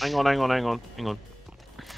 Hang on, hang on, hang on, hang on.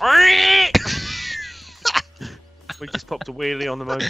we just popped a wheelie on the moped,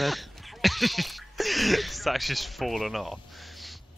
That's just fallen off.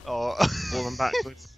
Oh. Fallen backwards.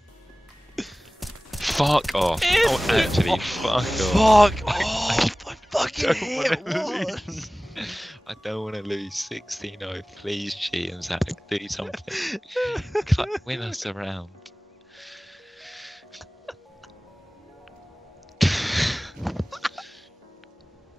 Fuck off. Oh, actually, fuck off. Fuck off! I fucking hit one. I don't want to lose 16 0. Please, cheat and Zach, do something. Cut, win us around.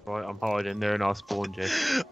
Right, I'm hiding there and I'll spawn you.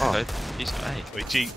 Oh, he's got A. Wait, G.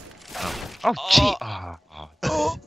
Oh, gee. Ah, ah.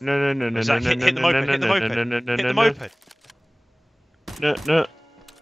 No, no, no, no, no, Zach, no, hit, no, hit the no, moped, no, hit the no, moped, no, no, no, hit no, the no, moped. no, no.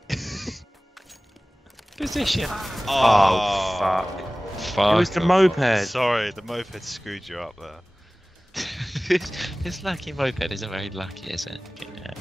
Position. Oh, fuck. Fuck. It was the off. moped. Sorry, the moped screwed you up there. this, this lucky moped isn't very lucky, is it? Yeah.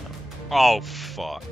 Oh fuck.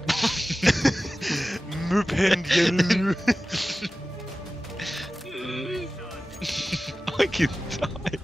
Moped you. I can die.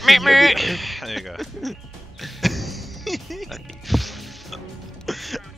Meep, meep. There you go.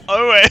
Owen.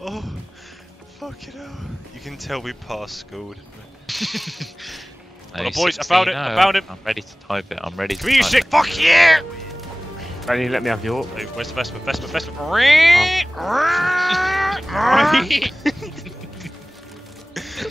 oh, oh fuck it hell. You can tell we passed school, didn't we? Hey, on, boys, I found it, I found it. I'm ready to type it. I'm ready to Come here, type shit. it. Fuck you! Only let me have your. Hey, where's the Vespa? Vespa, Vespa. Oh.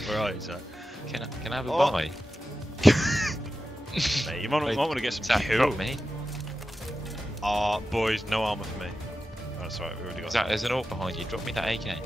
Where are you, Zach? Can I, can I have a Oh. buy? Mate, you might, Wait, might want to get some Zach, kill. drop me. Ah, boys, no armor for me. Oh, that's right, we already got Zach, there's an orc behind you. Drop me that AK.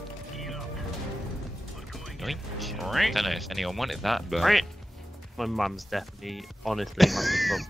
Yoink. I don't know if anyone wanted that, but My mum's definitely, honestly, must have come.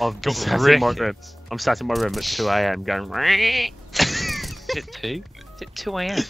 I've Got sat in my room. I'm sat in my room at 2 a.m. going. is it two? Is it two a.m.?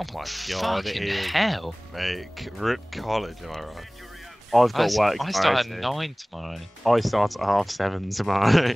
Oh my god, it Fucking hell! Mate, rip college, am I right? I've got s- work. I tomorrow, start at too. nine tomorrow. I start at half seven tomorrow.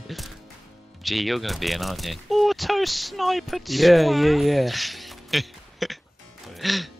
Gee, you're gonna be in, aren't you? Auto sniper. Yeah, yeah, yeah.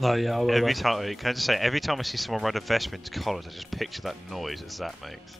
No, yeah, I will. Every time, wait, can I just say, every time I see someone ride a Vespa into college, I just picture that noise as that makes.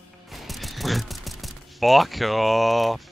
Fuck off.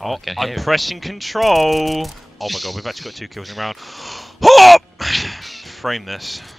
Oh, I can hear I'm it. pressing control. Oh my god, we've actually got two kills in a round. Hop! Frame this.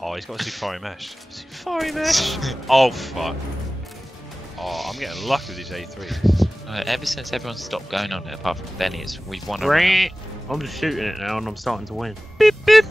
Oh, he's got a Safari mesh. Safari mesh. Oh fuck. Oh, I'm getting lucky with these A3s. Uh, ever since everyone stopped going on it, apart from Benny, it's, we've won a round. I'm just shooting it now and I'm starting to win. Beep beep.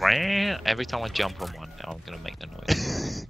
R Every time I jump on one, I'm gonna make the noise.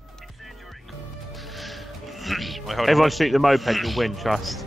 Wait, hold on. Everyone shoot the moped, you'll win, trust.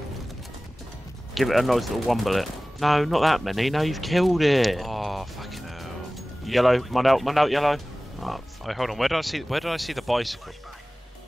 Give it a nice little one bullet. No, not that many. No, you've killed it. Oh fucking hell. Yellow, mine out, mine out, yellow. Oh. Wait, hold on. Where did I see? Where did I see the bicycle?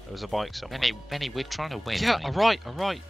There was a bike somewhere. Benny, Benny, we're trying to win. Yeah, alright, alright.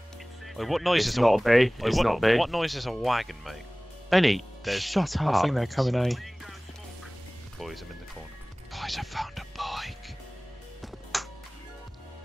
Wait, what noise It's is a not a B. wait, It's what, not B. what noise is a wagon, mate? Benny, There's- shut I think they're coming A. Boys, I'm in the corner. Boys, I found a bike.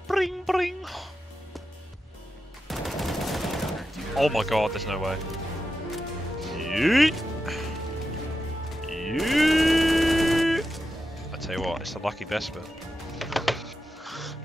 Bring, bring. Oh my god, there's no way. Yeet. Yeet. I tell you what, it's a lucky Vespa.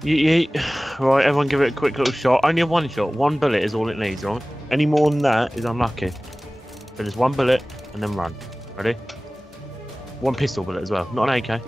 Yeet, yeet. Right, everyone give it a quick little shot. Only a one shot. One bullet is all it needs, right? Any more than that is unlucky. So just one bullet and then run. Ready? One pistol bullet as well. Not an AK.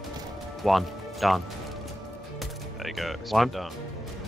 One. Done. There you go. It's One. done.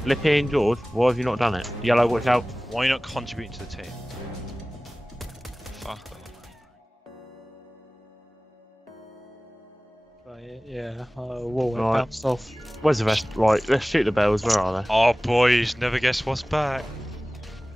Lippy and George, why have you not done it? Yellow, watch out. Why are you not contributing to the team? Fuck off. Right, yeah, uh, wall went Right. bounced off. Where's the rest? Right, let's shoot the bells. Where are they? Oh boys, never guess what's back.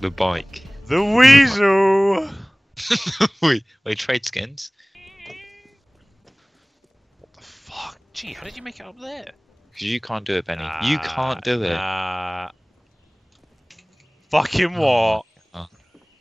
The bike. The weasel. wait, wait, trade skins? What the fuck? Gee, how did you make it up there? Because you can't do it, Benny. you can't do it. Nah. Fucking what? my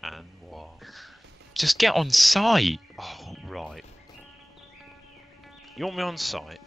And what? Just get on site. Oh, right. You want me on site?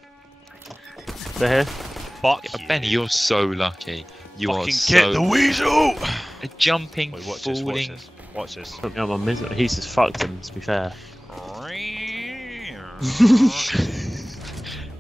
They're here. Fuck Yeah, you. Benny, you're so lucky. You Fucking are get the weasel! a jumping, Wait, watch this, watch this. Watch this. Put me on my misery. He's just fucked him, to be fair.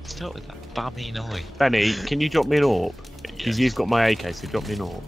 Start with that bummy noise. Benny, can you drop me an orb? Because Yes. you've got my AK, so drop me an orb.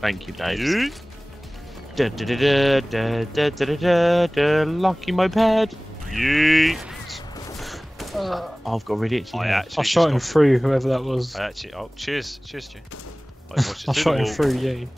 Thank you, Dave. You? Da, da, da, da, da, da, da, da, da, da, lucky moped. You? Oh, I've got really itchy. I actually I shot him just through whoever that was. I actually. Oh, cheers, cheers, G. Like, I shot him through you.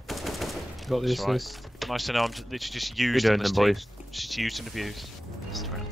Got the That's right. Nice to know. I'm just, literally just We're used. doing them, boys. Just used and abused. Best round,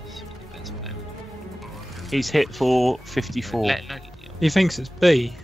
best player. He's hit for 54. Let- let- He thinks it's B.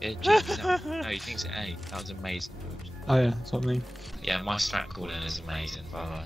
yeah, G- no, no, he thinks it's A. That was amazing. George. Oh yeah, that's what I mean. Yeah, my strat calling is amazing, by the way.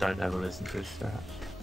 Don't ever listen to his strat.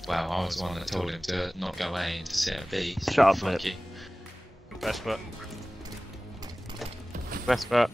Wow, I was the one that told him to not go A and to sit at B. so Shut up, fuck Lip. Best bet. Best bet.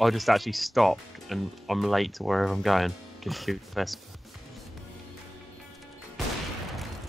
I just actually stopped and I'm late to wherever I'm going. Just shoot best.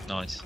Nice.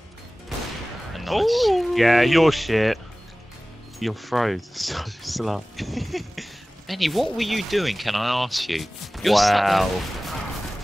And nice. Oh. Yeah, you're shit. Your throws are so slow. Benny, what were you doing, can I ask you? You're sat wow.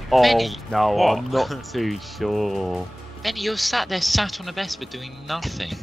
There, Oh Benny. no, What? I'm not too sure. Benny, you're sat there, sat on a Vespa doing nothing.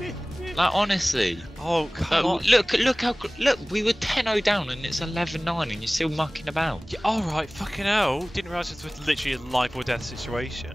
like, honestly. Oh, come on. Look, look how, look, we were 10-0 down and it's 11-9 and you're still mucking about. Yeah, Alright, fucking hell. Didn't realise this was literally a life or death situation.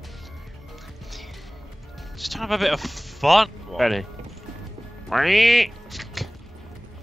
Just trying to have a bit of fun. Benny.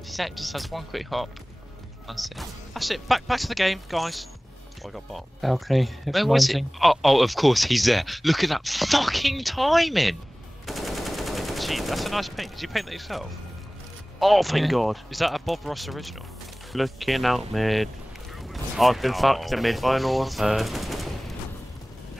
Set just has one quick hop. That's it. That's it. Back back to the game, guys. Oh, I got bomb. Balcony. Where was it? Oh, oh, of course he's there. Look at that fucking timing. Gee, that's a nice paint. Did you paint that yourself? Oh, thank Yeah. God. Is that a Bob Ross original? Looking out mid. I've been fucked at mid by an author.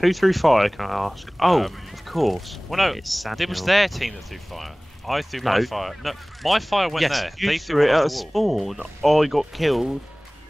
Who threw fire, can I ask? Oh, Um, of course. Well, no, It's it was their team that threw fire. I threw my fire. No, my fire went yes, there. you they threw it off at a the wall. spawn. I got killed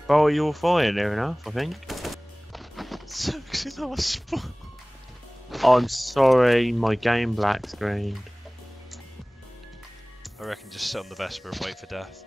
by your fire, near enough, I think. So, because that was spawn. Oh, I'm sorry, my game black screen. I reckon just sit on the Vespa and wait for death.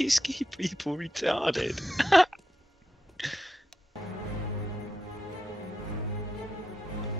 These keep people retarded.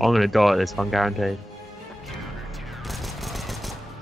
I'm gonna die at this one, guaranteed.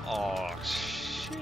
Oh shit!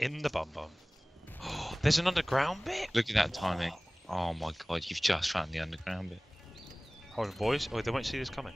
In the bum bum. Oh, there's an underground bit. Look at that timing. Oh my god, you've just found the underground bit. Hold on, boys. Oh, they won't see this coming.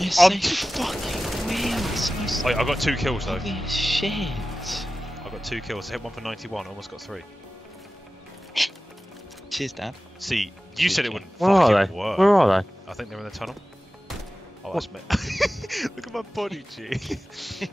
Yes, they fucking will. It's the most Oh, I got two kills though. obvious shit. I got two kills. I Hit one for 91. Almost got three. Cheers, Dad. See, you said it wouldn't Where are fucking they? work. Where are they? I think they're in the tunnel. Oh, that's me. Look at my body, G.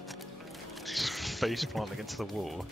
Just face planting into the wall.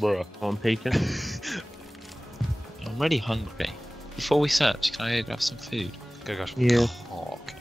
Bruh. I'm peeking. I'm really hungry. Before we search, can I grab some food? Go, guys. Yeah. Cock.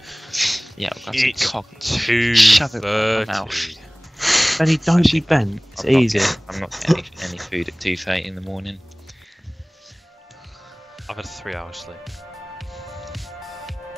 Yeah, I'll grab It's some cock. Two Shove it in my mouth. Thirty. Benny, don't be bent. It's I'm not easy. getting- I'm not getting any, any food at 2.30 in the morning. I've had three hours sleep.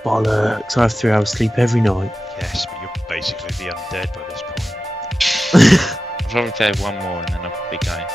Bollocks. I have three hours sleep every night. Yes, but you're basically the undead by this point. I'll probably play one more and then I'll be going.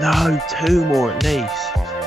No, two more at least. One more.